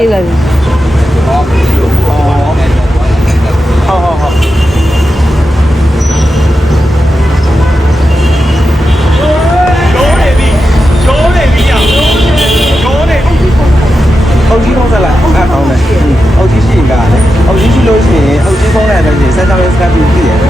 ရေးပါပြီဟုတ်ဟုတ်ဟုတ်အုတ်ကြီးဖုံးဆက်လိုက်အဲ့ကောင်းတယ်အုတ်ကြီးရှိရင်ကလည်းအုတ်ကြီးရှိလို့ရှိရင်အုတ်ကြီးဖုံးလိုက်ပဲရှိရင်ဆက်ကြောင်းရဲ့စကပ်ပြီးပြည့်ရတယ်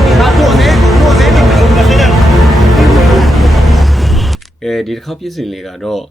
အဲဒီတစ်ခါပြည့်စင်လေးကတော့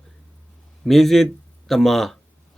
မေးစေးသမား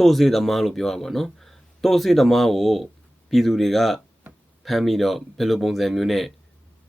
တိုးစေးသမားလို့ပြောရမှာနော်တိုးစေးသမားကိုပြည်သူတွေကဖမ်းပြီးတော့ဘယ်လိုပုံစံမျိုးနဲ့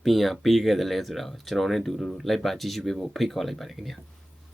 ပြင်ရပေးခဲ့တယ်လဲဆိုတာကိုကျွန်တော်နဲ့တူတူလိုက်ပါကြည့်ရှုပေးဖို့ဖိတ်ခေါ်လိုက်ပါတယ်ခင်ဗျာ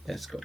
Let's go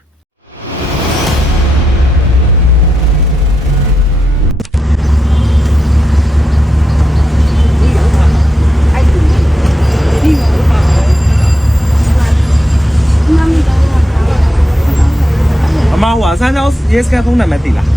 မဟိုဆန်းချောင်းရဲစကန်ဖုန်းနံပါတ်သိလား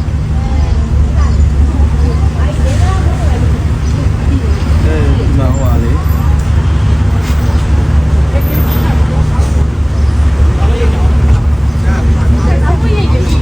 အဲဒီမှာဟိုပါလေ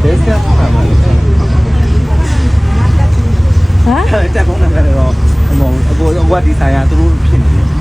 ရဲစကန်ဖုန်းနံပါတ်လေဟမ်အဲ့တက်ဖုန်းနံပါတ်တော့အမေအကိုအဝတ်ဒီဆိုင်ရာသူတို့ဖြစ်နေတယ်ဩ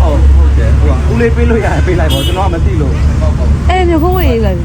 ဟုတ်ဟုတ် တယ်ဟိုကဦးလေးပေးလို့ရတယ်ပေးလိုက်ပါကျွန်တော်ကမသိလို့အဲ့မျိုးဖုန်းဝင်ရေးပါပြီ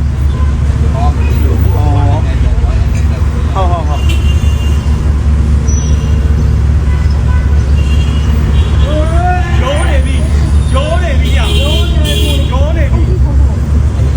ဟုတ်ဟုတ်ဟုတ်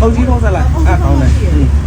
အုတ်ကြီးဖုံးဆက်လိုက်အဲ့ကောင်းတယ်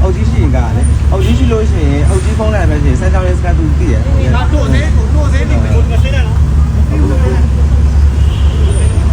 အုတ်ကြီးရှိရင်ကလည်းအုတ်ကြီးရှိလို့ရှိရင်အုတ်ကြီးဖုံးလိုက်ပဲရှိရင်ဆက်ကြောင်းရဲ့စကတ်သူသိရတယ်အော်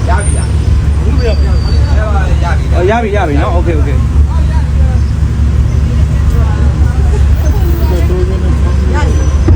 ရပြီ ရပြီနော်โอเคโอเค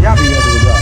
ရပြီရသူတို့က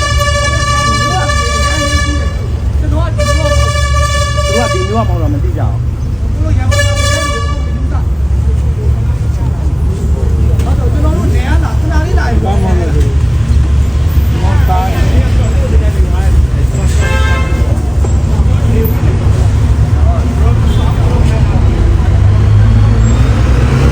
သူကဒီမျိုးကမောင်းတော့မသိကြအောင်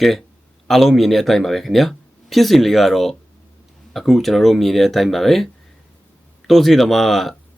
ကဲအားလုံးမြင်တဲ့အတိုင်းပါပဲခင်ဗျာဖြစ်စဉ်လေးကတော့အခုကျွန်တော်တို့မြင်တဲ့အတိုင်းပါပဲတိုးစီသမားက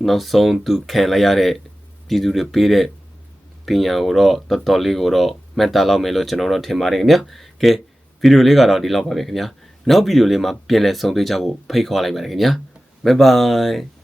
နောက်ဆုံးသူခံလိုက်ရတဲ့ပြည်သူတွေပေးတဲ့ပညာကိုတော့တော်တော်လေးကိုတော့မှတ်သားလောက်မယ်လို့ကျွန်တော်တို့ထင်ပါတယ်ခင်ဗျာကဲဗီဒီယိုလေးကတော့ဒီလောက်ပါပဲခင်ဗျာနောက်ဗီဒီယိုလေးမှာပြန်လည်ဆုံတွေ့ကြဖို့ဖိတ်ခေါ်လိုက်ပါတယ်ခင်ဗျာဘိုင်ဘိုင်